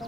よ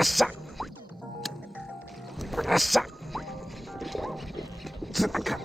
っしゃ。よっしゃ。つなか。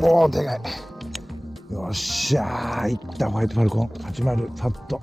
おおでかい。よっしゃー。いったホワイトファルコン。80ファット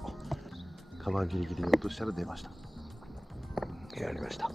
カギリギリに落としたら出ました。やりました。こ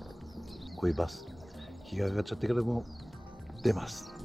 ういうバス。日が上がっちゃってからも出ます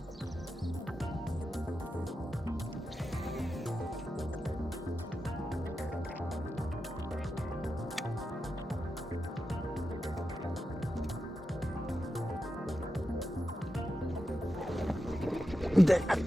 でかい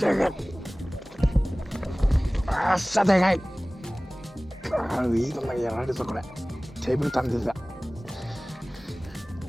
でかいあっしゃでかい。あーいいのがやられるぞこれ。テーブルタンですが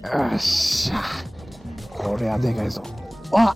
よっしゃ。これはでかいぞ。あ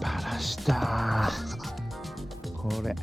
バラしたこれ。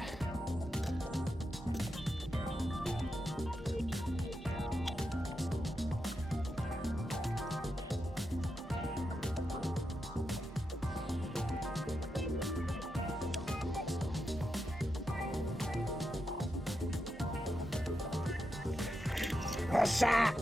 よっしゃ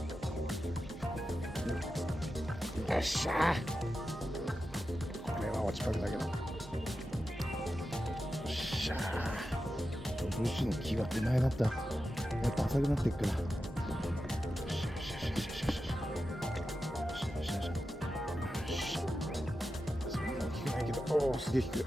よっしゃこれは落ちパンだけどよっしゃブッシュの木が手前だったやっぱ浅くなっていくからおおすげえ引く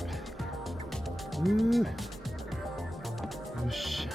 うよっしゃ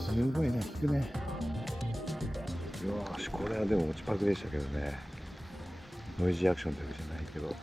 すごいね引くねよ。しこれはでも落ちパクでしたけどね。ノイジーアクションというわけじゃないけど、うん、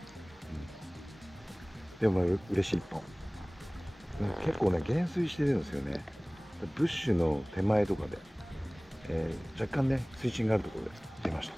でもまあう嬉しい一本。うん。結構ね減衰してるんですよね。ブッシュの手前とかで、えー若干ね水深があるところで出ました。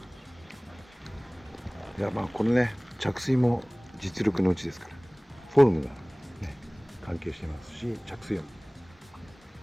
いやまあこのね着水も実力のうちですから。フォルムがね関係してますし着水も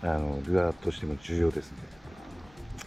あのルアーとしても重要ですん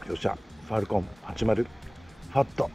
でよっしゃファルコン80ファット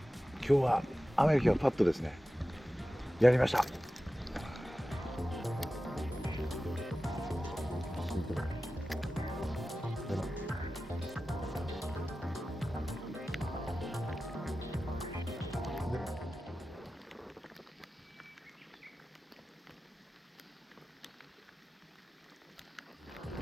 今日は雨の日はファットですね。やりました。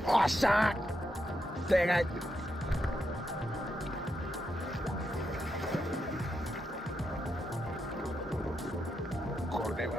おっしゃでかい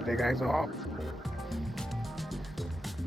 でかいぞ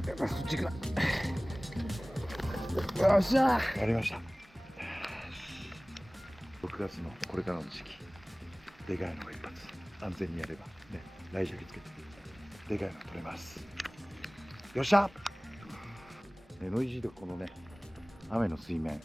やっぱそっち行くな。よっしゃ。やりました。6月のこれからの時期でかいのが一発。安全にやればねライジャーつけてでかいの取れます。よっしゃ。ねノイジーでこのね雨の水面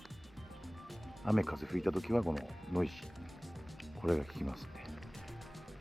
雨風吹いた時はこのノイジーこれが効きますんで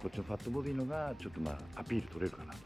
こっちのファットボディのがちょっとまあアピール取れるかなと。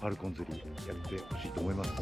ファルコン釣りやってほしいと思います。